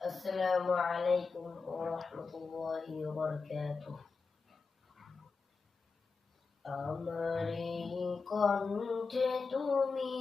আসসালামু আলাইকুম ওয়া রাহমাতুল্লাহি ওয়া বারাকাতুহু আমার এই কণ্ঠে তুমি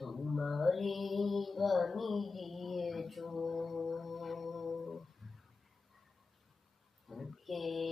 তোমারই বাণী দিয়েছ বুকের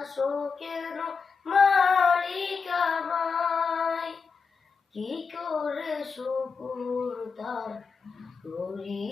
কেন মালিক আমায় কি করে শুকুর তার করি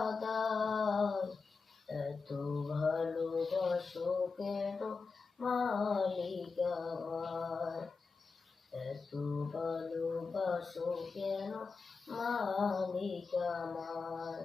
আদায় এত ভালোবাসো কেন মালিক আমায় এত ভালোবাসো কেন মালিক আমার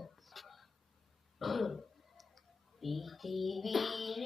পৃথিবীর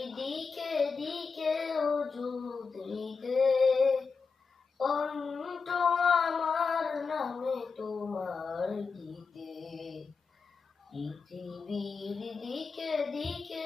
পৃথিবীর দিকে দিকে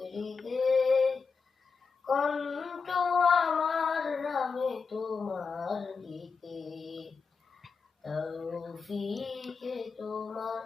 হৃদে। কণ্ঠ আমার নামে তোমার গীতে। তৌফিকে তোমার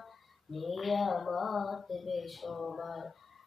নিয়ামত বেসমার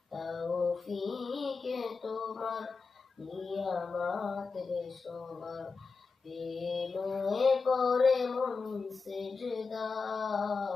তৌফিকে তোমার নিয়ামত বেসমার প্রেমে পরে মন সেজদার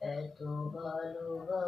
এত